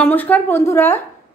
নমস্কার বন্ধুরা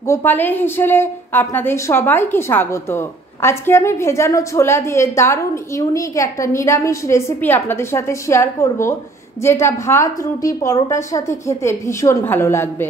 গোপালের হেসেলে আপনাদের সবাইকে স্বাগত। আজকে আমি ভেজানো ছোলা দিয়ে দারুণ ইউনিক একটা নিরামিষ রেসিপি আপনাদের সাথে শেয়ার করব, যেটা ভাত, রুটি, পরোটার সাথে খেতে ভীষণ ভালো লাগবে।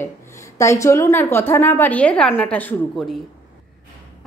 তাই চলুন আর কথা না বাড়িয়ে রান্নাটা শুরু করি।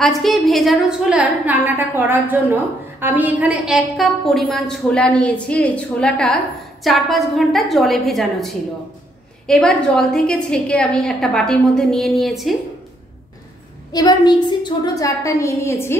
আজকে এই ভেজানো ছোলার রান্নাটা করার জন্য আমি এখানে এক কাপ পরিমাণ ছোলা নিয়েছি। এই ছোলাটা চার পাঁচ ঘণ্টা জলে ভেজানো ছিল। এবার জল থেকে ছেঁকে আমি একটা বাটির মধ্যে নিয়ে নিয়েছি। এবার মিক্সির ছোট জারটা নিয়ে নিয়েছি।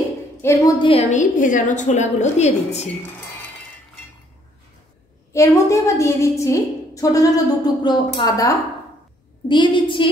এর মধ্যে আমি ভেজানো ছোলাগুলো দিয়ে দিচ্ছি। এর মধ্যে এবার দিয়ে দিচ্ছি ছোট ছোট দু টুকরো আদা। দিয়ে দিচ্ছি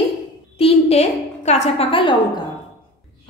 তিনটে কাঁচা পাকা লঙ্কা।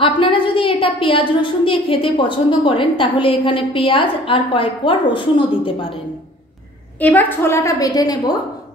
আপনারা যদি এটা পেঁয়াজ রসুন দিয়ে খেতে পছন্দ করেন, তাহলে এখানে পেঁয়াজ আর কয়েক কোয়া রসুনও দিতে পারেন। এবার ছোলাটা বেটে নেব।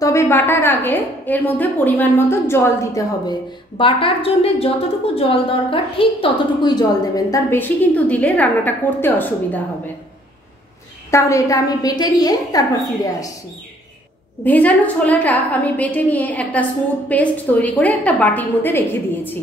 তবে বাটার আগে এর মধ্যে পরিমাণ মতো জল দিতে হবে। বাটার জন্য যতটুকু জল দরকার, ঠিক ততটুকুই জল দেবেন। তার বেশি কিন্তু দিলে রান্নাটা করতে অসুবিধা হবে। তাহলে এটা আমি বেটে নিয়ে তারপর ফিরে আসছি। ভেজানো ছোলাটা আমি বেটে নিয়ে একটা স্মুথ পেস্ট তৈরি করে একটা বাটির মধ্যে রেখে দিয়েছি।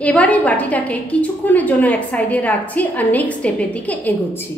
এবার এই বাটিটাকে কিছুক্ষণের জন্য এক সাইডে রাখছি আর নেক্সট স্টেপের দিকে এগোচ্ছি।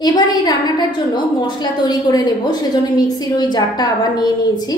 এবার এই রান্নাটার জন্য মশলা তৈরি করে নেব, সেজন্য মিক্সির ওই জারটা আবার নিয়ে নিয়েছি।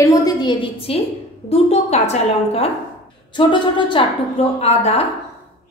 এর মধ্যে দিয়ে দিচ্ছি দুটো কাঁচা লঙ্কা, ছোট ছোট চার টুকরো আদা,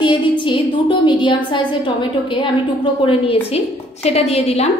দিয়ে দিচ্ছি দুটো মিডিয়াম সাইজের টমেটোকে আমি টুকরো করে নিয়েছি, সেটা দিয়ে দিলাম।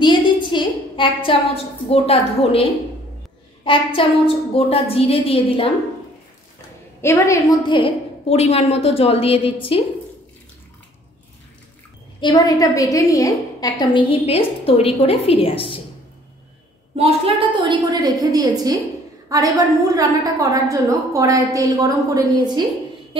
দিয়ে দিচ্ছি এক চামচ গোটা ধনে, এক চামচ গোটা জিরে দিয়ে দিলাম। এবার এর মধ্যে পরিমাণ মতো জল দিয়ে দিচ্ছি। এবার এটা বেটে নিয়ে একটা মিহি পেস্ট তৈরি করে ফিরে আসছি। মশলাটা তৈরি করে রেখে দিয়েছি, আর এবার মূল রান্নাটা করার জন্য কড়ায় তেল গরম করে নিয়েছি।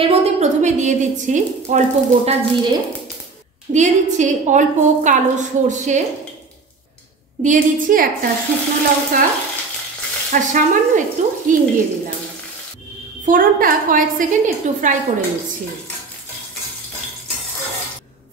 এর মধ্যে প্রথমে দিয়ে দিচ্ছি অল্প গোটা জিরে, দিয়ে দিচ্ছি অল্প কালো সর্ষে, দিয়ে দিচ্ছি একটা শুকনো লঙ্কা, আর সামান্য একটু হিং দিয়ে দিলাম। ফোড়নটা কয়েক সেকেন্ড একটু ফ্রাই করে নিচ্ছি।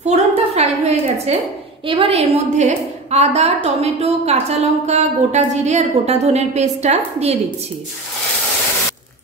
ফোড়নটা ফ্রাই হয়ে গেছে। এবার এর মধ্যে আদা, টমেটো, কাঁচা লঙ্কা, গোটা জিরে আর গোটা ধনের পেস্টটা দিয়ে দিচ্ছি।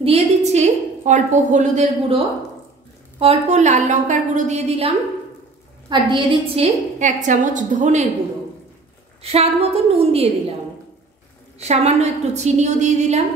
দিয়ে দিচ্ছি অল্প হলুদের গুঁড়ো, অল্প লাল লঙ্কার গুঁড়ো দিয়ে দিলাম আর দিয়ে দিচ্ছি এক চামচ ধনের গুঁড়ো। স্বাদ মতো নুন দিয়ে দিলাম। সামান্য একটু চিনিও দিয়ে দিলাম।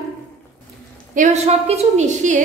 এবার সব কিছু মিশিয়ে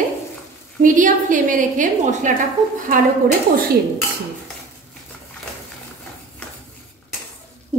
মিডিয়াম ফ্লেমে রেখে মশলাটা খুব ভালো করে কষিয়ে নিচ্ছি।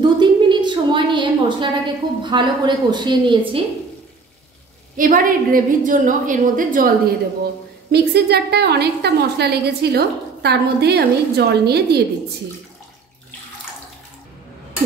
দু তিন মিনিট সময় নিয়ে মশলাটাকে খুব ভালো করে কষিয়ে নিয়েছি। এবার এর গ্রেভির জন্য এর মধ্যে জল দিয়ে দেব। মিক্সির জারটায় অনেকটা মশলা লেগেছিল, তার মধ্যেই আমি জল নিয়ে দিয়ে দিচ্ছি।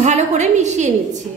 ভালো করে মিশিয়ে নিচ্ছি।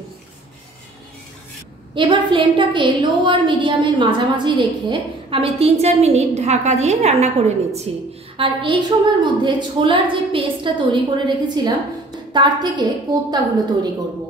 এবার ফ্লেমটাকে লো আর মিডিয়ামের মাঝামাঝি রেখে আমি তিন চার মিনিট ঢাকা দিয়ে রান্না করে নিচ্ছি। আর এই সময়ের মধ্যে ছোলার যে পেস্টটা তৈরি করে রেখেছিলাম তার থেকে কোপ্তাগুলো তৈরি করব।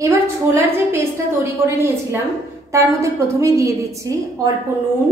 এবার ছোলার যে পেস্টটা তৈরি করে নিয়েছিলাম, তার মধ্যে প্রথমেই দিয়ে দিচ্ছি অল্প নুন,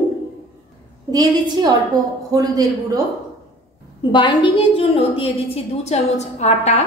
দিয়ে দিচ্ছি অল্প হলুদের গুঁড়ো। বাইন্ডিংয়ের জন্য দিয়ে দিচ্ছি দু চামচ আটা।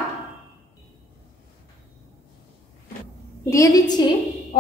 দিয়ে দিচ্ছি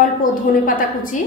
অল্প ধনে পাতা কুচি।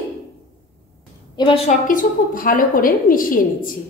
এবার সব কিছু খুব ভালো করে মিশিয়ে নিচ্ছি।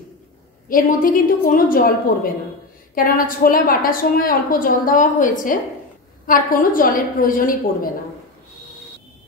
এর মধ্যে কিন্তু কোনো জল পড়বে না। কেননা ছোলা বাটার সময় অল্প জল দেওয়া হয়েছে, আর কোনো জলের প্রয়োজনই পড়বে না।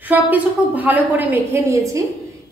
সব কিছু খুব ভালো করে মেখে নিয়েছি।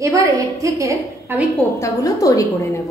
এবার এর থেকে আমি কোপ্তাগুলো তৈরি করে নেব।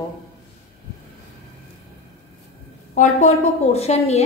অল্প অল্প পোর্শন নিয়ে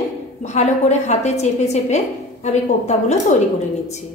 ভালো করে হাতে চেপে চেপে আমি কোপ্তাগুলো তৈরি করে নিচ্ছি।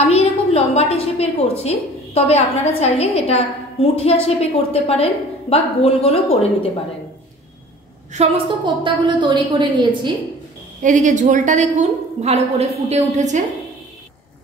আমি এরকম লম্বাটে শেপের করছি, তবে আপনারা চাইলে এটা মুঠিয়া শেপে করতে পারেন বা গোল গোলও করে নিতে পারেন। সমস্ত কোপ্তাগুলো তৈরি করে নিয়েছি। এদিকে ঝোলটা দেখুন, ভালো করে ফুটে উঠেছে।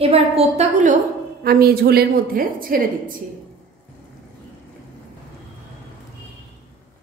এবার কোপ্তাগুলো আমি ঝোলের মধ্যে ছেড়ে দিচ্ছি।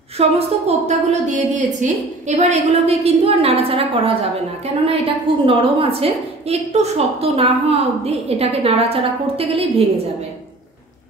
সমস্ত কোপ্তাগুলো দিয়ে দিয়েছি। এবার এগুলোকে কিন্তু আর নাড়াচাড়া করা যাবে না। কেননা এটা খুব নরম আছে। একটু শক্ত না হওয়া অবধি এটাকে নাড়াচাড়া করতে গেলেই ভেঙে যাবে।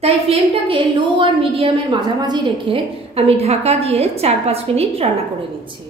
তাই ফ্লেমটাকে লো আর মিডিয়ামের মাঝামাঝি রেখে আমি ঢাকা দিয়ে চার পাঁচ মিনিট রান্না করে নিচ্ছি।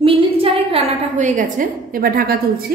মিনিট চারেক রান্নাটা হয়ে গেছে, এবার ঢাকা তুলছি।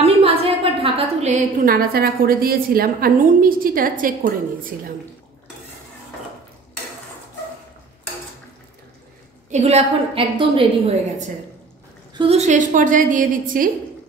আমি মাঝে একবার ঢাকা তুলে একটু নাড়াচাড়া করে দিয়েছিলাম আর নুন মিষ্টিটা চেক করে নিয়েছিলাম। এগুলো এখন একদম রেডি হয়ে গেছে। শুধু শেষ পর্যায়ে দিয়ে দিচ্ছি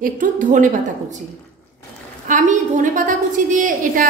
একটু ধনে পাতা কুচি। আমি ধনে পাতা কুচি দিয়ে এটা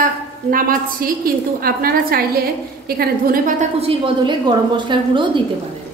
নামাচ্ছি, কিন্তু আপনারা চাইলে এখানে ধনে পাতা কুচির বদলে গরম মশলার গুঁড়োও দিতে পারেন।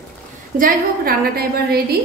যাই হোক, রান্নাটা এবার রেডি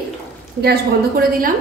গ্যাস বন্ধ করে দিলাম।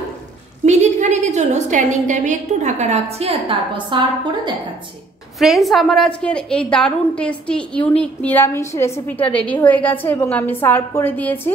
মিনিট খানেকের জন্য স্ট্যান্ডিং টাইমে একটু ঢাকা রাখছি আর তারপর সার্ভ করে দেখাচ্ছি। ফ্রেন্ডস আমার আজকের এই দারুণ টেস্টি ইউনিক নিরামিষ রেসিপিটা রেডি হয়ে গেছে এবং আমি সার্ভ করে দিয়েছি।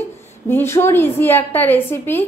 ভীষণ ইজি একটা রেসিপি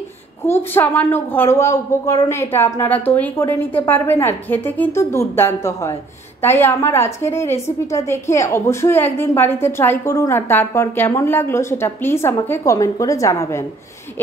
খুব সামান্য ঘরোয়া উপকরণে এটা আপনারা তৈরি করে নিতে পারবেন আর খেতে কিন্তু দুর্দান্ত হয়। তাই আমার আজকের এই রেসিপিটা দেখে অবশ্যই একদিন বাড়িতে ট্রাই করুন আর তারপর কেমন লাগল সেটা প্লিজ আমাকে কমেন্ট করে জানাবেন।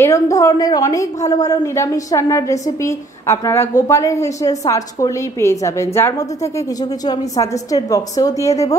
এরম ধরনের অনেক ভালো ভালো নিরামিষ রান্নার রেসিপি আপনারা গোপালের হেসে সার্চ করলেই পেয়ে যাবেন। যার মধ্যে থেকে কিছু কিছু আমি সাজেস্টেড বক্সেও দিয়ে দেব,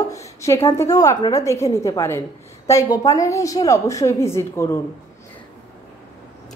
সেখান থেকেও আপনারা দেখে নিতে পারেন। তাই গোপালের হেসেল অবশ্যই ভিজিট করুন।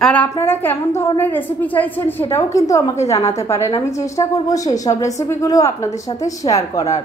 আর আপনারা কেমন ধরনের রেসিপি চাইছেন সেটাও কিন্তু আমাকে জানাতে পারেন। আমি চেষ্টা করব সেই সব রেসিপিগুলো আপনাদের সাথে শেয়ার করার।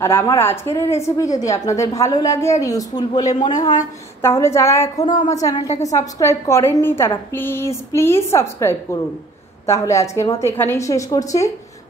আর আমার আজকের এই রেসিপি যদি আপনাদের ভালো লাগে আর ইউজফুল বলে মনে হয়, তাহলে যারা এখনও আমার চ্যানেলটাকে সাবস্ক্রাইব করেননি, তারা প্লিজ প্লিজ সাবস্ক্রাইব করুন। তাহলে আজকের মতো এখানেই শেষ করছি।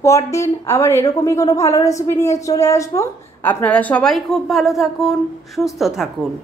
পরদিন আবার এরকমই কোনো ভালো রেসিপি নিয়ে চলে আসব। আপনারা সবাই খুব ভালো থাকুন, সুস্থ থাকুন।